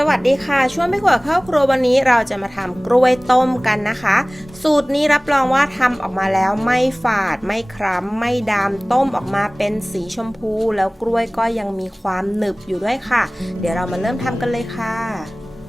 สวัสดีค่ะ ช่วงไม่ขวดเข้าครัววันนี้เราจะมาทำกล้วยต้มกันนะคะ สูตรนี้รับรองว่าทำออกมาแล้วไม่ฝาด ไม่คล้ำไม่ดำต้มออกมาเป็นสีชมพู แล้วกล้วยก็ยังมีความหนึบอยู่ด้วยค่ะ เดี๋ยวเรามาเริ่มทำกันเลยค่ะ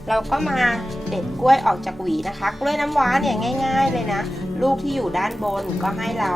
เราก็มาเด็ดกล้วยออกจากหวีนะคะ กล้วยน้ำว้าเนี่ยง่าย ๆ เลยนะ ลูกที่อยู่ด้านบนก็ให้เรา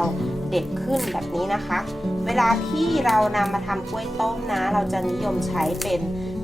เด็ดขึ้นแบบนี้นะคะ เวลาที่เรานำมาทำกล้วยต้มนะ เราจะนิยมใช้เป็น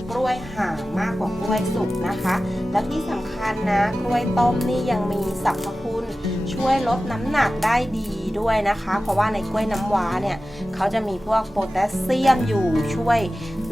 กล้วยห่างมากกว่ากล้วยสุกนะคะ แล้วที่สำคัญนะกล้วยต้มนี่ยังมีสรรพคุณช่วยลดน้ำหนักได้ดีด้วยนะคะ เพราะว่าในกล้วยน้ำว้าเนี่ยเขาจะมีพวกโพแทสเซียมอยู่ช่วย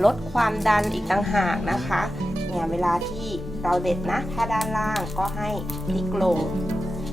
ลดความดันอีกต่างหากนะคะเนี่ยเวลาที่เราเด็ดนะ ถ้าด้านล่างก็ให้พลิกลง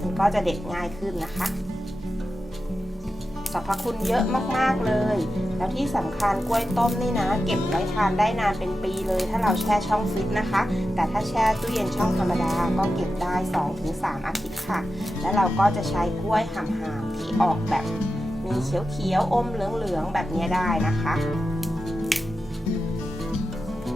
มันก็จะเด็ดง่ายขึ้นนะคะ รรพคุณเยอะมากๆเลย แล้วที่สำคัญกล้วยต้มนี่นะ เก็บไว้ทานได้นานเป็นปีเลย ถ้าเราแช่ช่องฟิตนะคะ แต่ถ้าแช่ตู้เย็นช่องธรรมดาก็เก็บได้ 2-3 อาทิตย์ค่ะ แล้วเราก็จะใช้กล้วยห่ามที่ออกแบบมีเขียวๆอมเหลืองๆแบบนี้ได้นะคะ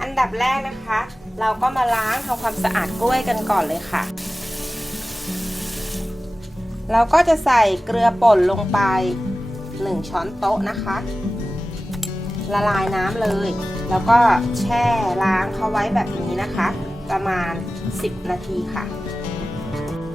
อันดับแรกนะคะ เราก็มาล้างทำความสะอาดกล้วยกันก่อนเลยค่ะ เราก็จะใส่เกลือป่นลงไป 1 ช้อนโต๊ะนะคะ ละลายน้ำเลย แล้วก็แช่ล้างเขาไว้แบบนี้นะคะ ประมาณ 10 นาทีค่ะ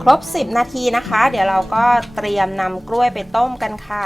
ครบ 10 นาทีนะคะ เดี๋ยวเราก็เตรียมนำกล้วยไปต้มกันค่ะ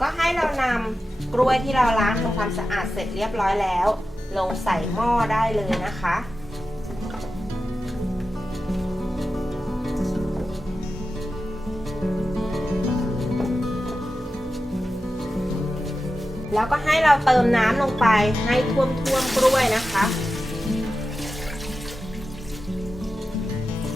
ก็ให้เรานำกล้วยที่เราล้างทำความสะอาดเสร็จเรียบร้อยแล้ว ลงใส่หม้อได้เลยนะคะ แล้วก็ให้เราเติมน้ำลงไปให้ท่วมท่วมกล้วยนะคะ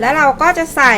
แล้วเราก็จะใส่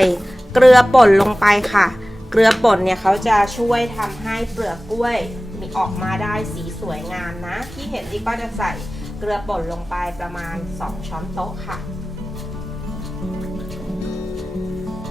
เกลือป่นลงไปค่ะ เกลือป่นเนี่ยเขาจะช่วยทำให้เปลือกกล้วยมีออกมาได้สีสวยงามนะ ที่เห็นนี่ก็จะใส่เกลือป่นลงไปประมาณ 2 ช้อนโต๊ะค่ะ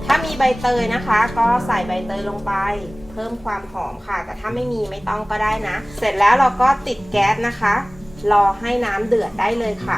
ถ้ามีใบเตยนะคะ ก็ใส่ใบเตยลงไป เพิ่มความหอมค่ะ แต่ถ้าไม่มีไม่ต้องก็ได้นะ เสร็จแล้วเราก็ติดแก๊สนะคะ รอให้น้ำเดือดได้เลยค่ะ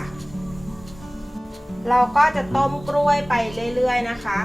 เราก็จะต้มกล้วยไปเรื่อยๆนะคะ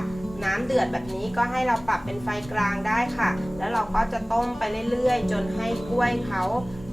น้ำเดือดแบบนี้ก็ให้เราปรับเป็นไฟกลางได้ค่ะ แล้วเราก็จะต้มไปเรื่อยๆ จนให้กล้วยเขา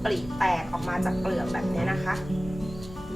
ปริแตกออกมาจากเปลือกแบบนี้นะคะ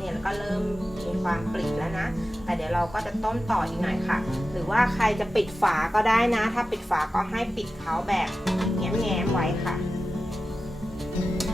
เนี่ยแล้วก็เริ่มมีความปริแล้วนะ แต่เดี๋ยวเราก็จะต้มต่ออีกหน่อยค่ะ หรือว่าใครจะปิดฝาก็ได้นะ ถ้าปิดฝาก็ให้ปิดเขาแบบแง้มๆไว้ค่ะ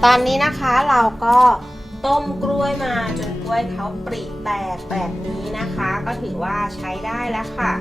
ตอนนี้นะคะเราก็ต้มกล้วยมาจนกล้วยเขาปริแตกแบบนี้นะคะ ก็ถือว่าใช้ได้แล้วค่ะ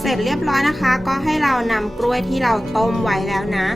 เสร็จเรียบร้อยนะคะ ก็ให้เรานำกล้วยที่เราต้มไว้แล้วนะ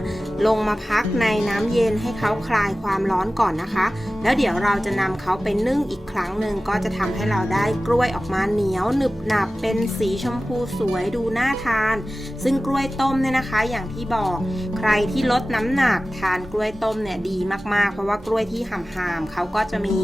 ลงมาพักในน้ำเย็นให้เขาคลายความร้อนก่อนนะคะ แล้วเดี๋ยวเราจะนำเขาไปนึ่งอีกครั้งหนึ่งก็จะทำให้เราได้กล้วยออกมาเหนียวหนึบหนับเป็นสีชมพูสวยดูน่าทาน ซึ่งกล้วยต้มเนี่ยนะคะ อย่างที่บอก ใครที่ลดน้ำหนักทานกล้วยต้มเนี่ยดีมากๆ เพราะว่ากล้วยที่ห่ามๆเขาก็จะมี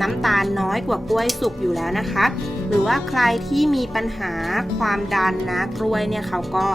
น้ำตาลน้อยกว่ากล้วยสุกอยู่แล้วนะคะ หรือว่าใครที่มีปัญหาความดันนะกล้วยเนี่ยเขาก็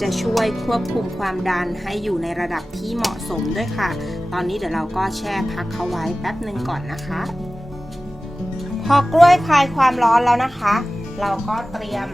จะช่วยควบคุมความดันให้อยู่ในระดับที่เหมาะสมด้วยค่ะ ตอนนี้เดี๋ยวเราก็แช่พักเขาไว้แป๊บหนึ่งก่อนนะคะ พอกล้วยคลายความร้อนแล้วนะคะ เราก็เตรียม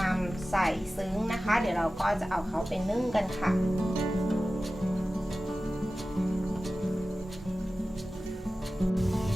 นำใส่ซึ้งนะคะ เดี๋ยวเราก็จะเอาเขาไปนึ่งกันค่ะ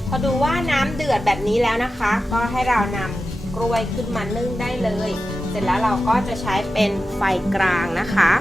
พอดูว่าน้ำเดือดแบบนี้แล้วนะคะ ก็ให้เรานำกล้วยขึ้นมานึ่งได้เลย เสร็จแล้วเราก็จะใช้เป็นไฟกลางนะคะ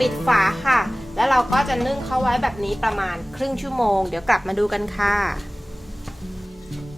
ปิดฝาค่ะ แล้วเราก็จะนึ่งเขาไว้แบบนี้ประมาณครึ่งชั่วโมง เดี๋ยวกลับมาดูกันค่ะ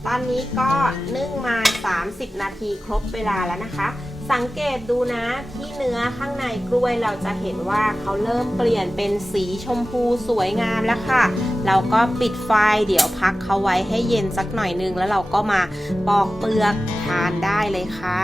ตอนนี้ก็นึ่งมา 30 นาทีครบเวลาแล้วนะคะ สังเกตดูนะที่เนื้อข้างในกล้วยเราจะเห็นว่าเขาเริ่มเปลี่ยนเป็นสีชมพูสวยงามแล้วค่ะ เราก็ปิดไฟเดี๋ยวพักเขาไว้ให้เย็นสักหน่อยนึง แล้วเราก็มาปอกเปลือกทานได้เลยค่ะ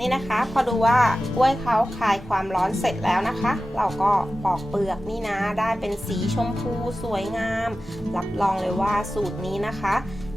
นี่นะคะ พอดูว่ากล้วยเขาคลายความร้อนเสร็จแล้วนะคะ เราก็ปอกเปลือกนี่นะ ได้เป็นสีชมพูสวยงาม รับรองเลยว่าสูตรนี้นะคะ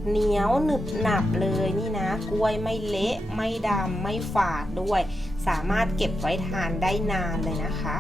เหนียวหนึบหนับเลยนี่นะ กล้วยไม่เละไม่ดำไม่ฝาดด้วย สามารถเก็บไว้ทานได้นานเลยนะคะ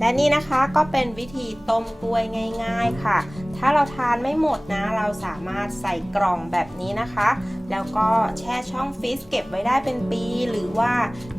และนี่นะคะก็เป็นวิธีต้มกล้วยง่าย ๆค่ะ ถ้าเราทานไม่หมดนะ เราสามารถใส่กล่องแบบนี้นะคะ แล้วก็แช่ช่องฟรีซเก็บไว้ได้เป็นปี หรือว่า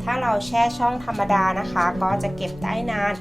ถ้าเราแช่ช่องธรรมดานะคะ ก็จะเก็บได้นาน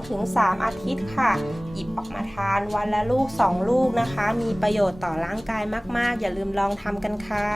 2-3 อาทิตย์ค่ะ หยิบออกมาทานวันละลูก 2 ลูกนะคะ มีประโยชน์ต่อร่างกายมาก ๆ อย่าลืมลองทำกันค่ะ